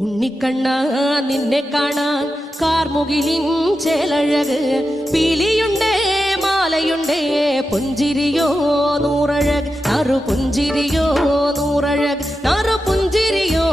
ഉണ്ണിക്കണ്ണ നിന്നെ കാണാൻ കാർമുകിലിൻ ചേലഴക് പീലിയുണ്ടേ മാലയുണ്ടേ പുഞ്ചിരിയോ നൂറഴക്. നറു പുഞ്ചിരിയോ നൂറഴക് നറു പുഞ്ചിരിയോ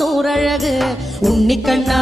നൂറഴക്. ഉണ്ണിക്കണ്ണ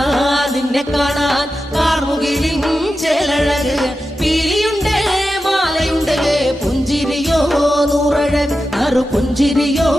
നിന്നെ കാണാൻ കാർമുകിലിൻ ചേലഴക് പീലിയുണ്ടേ മാലയുണ്ടേ പുഞ്ചിരിയോ നൂറഴക്. നറു പുഞ്ചിരിയോ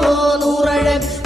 നൂറഴക്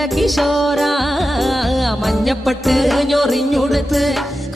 നന്ദകിശോര മഞ്ഞപ്പെട്ട് ഞൊറിഞ്ഞുടുത്ത്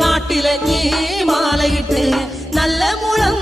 കാട്ടിലഞ്ഞി മാലയിട്ട് നല്ല മുളം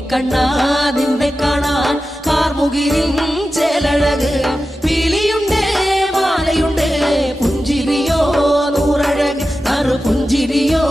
ഉണ്ണിക്കണ്ണ നിന്നെ കാണാൻ കാർമുകിലിൻ ചേലഴക്. പിലിയുണ്ട് മാലയുണ്ട് പുഞ്ചിരിയോ നൂറഴക്. നറു പുഞ്ചിരിയോ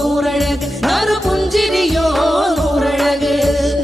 നൂറഴക് നറു പുഞ്ചിരിയോ നൂറഴക്.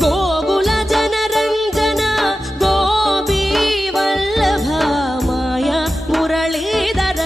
ഗോകുല ജനരഞ്ജന ഗോപി വല്ലഭമായ മുരളീധര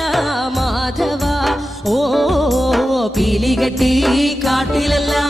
മാധവ. ഓ പീലികെട്ടി കാട്ടിലെല്ലാം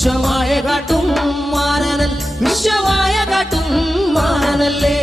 വിശ്വമായ കാട്ടും മാറനൽ വിശ്വമായ കാട്ടും മാറനല്ലേ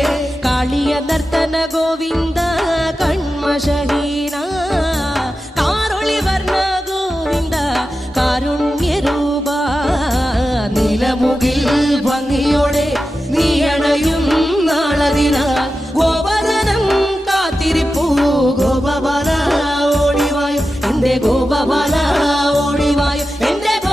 കാളിയ നർത്തന ഗോവിന്ദ കൺമഷഹീന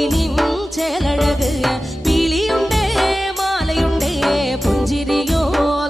കാർമുകിലിൻ ചേലഴക് പീലിയുണ്ടേ മാലയുണ്ടേ പുഞ്ചിരിയോ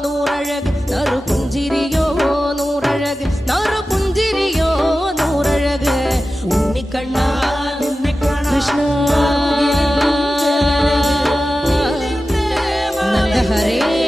നൂറഴക്. നറു പുഞ്ചിരിയോ നൂറഴക് നറു പുഞ്ചിരിയോ നൂറഴക്. ഉണ്ണിക്കണ്ണ കൃഷ്ണ. നന്ദഹരേ.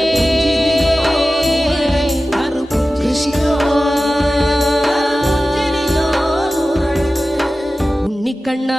ഉണ്ണിക്കണ്ണ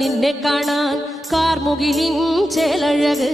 നിന്നെ കാണാൻ കാർമുകിലിൻ ചേലഴക്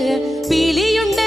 പീലിയുണ്ടേ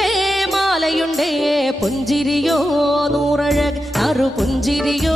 മാലയുണ്ടേ പുഞ്ചിരിയോ നൂറഴക്. നറു പുഞ്ചിരിയോ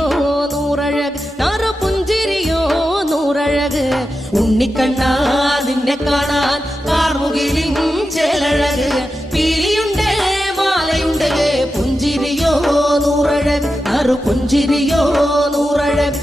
നൂറഴക് നറു പുഞ്ചിരിയോ നൂറഴക്. ഉണ്ണിക്കണ്ണ നിന്നെ കാണാൻ കാർമുകിലിൻ ചേലഴക് പീലിയുണ്ടേ മാലയുണ്ടേ പുഞ്ചിരിയോ നൂറഴക്. നറു പുഞ്ചിരിയോ നൂറഴക്.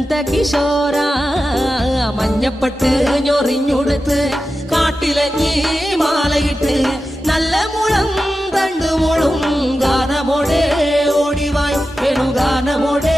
നന്ദകിശോര മഞ്ഞപ്പെട്ട് ഞൊറിഞ്ഞുടുത്ത് കാട്ടിലഞ്ഞി മാലയിട്ട് നല്ല മുളം തണ്ടു മുളും ഗാനമോടെ ഓടിവായ് വേണുഗാനമോടെ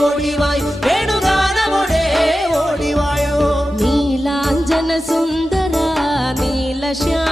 ഓടിവായ് വേണുഗാനമോടെ ഓടിവായോ നീലാഞ്ജന സുന്ദര നീലശ്യാമ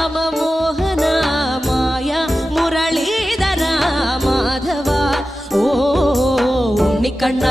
ഉണ്ണിക്കണ്ണ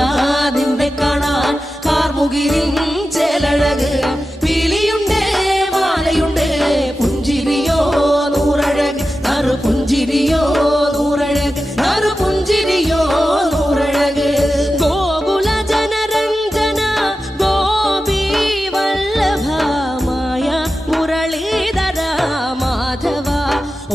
നിന്നെ കാണാൻ കാർമുകിലിൻ ചേലഴക്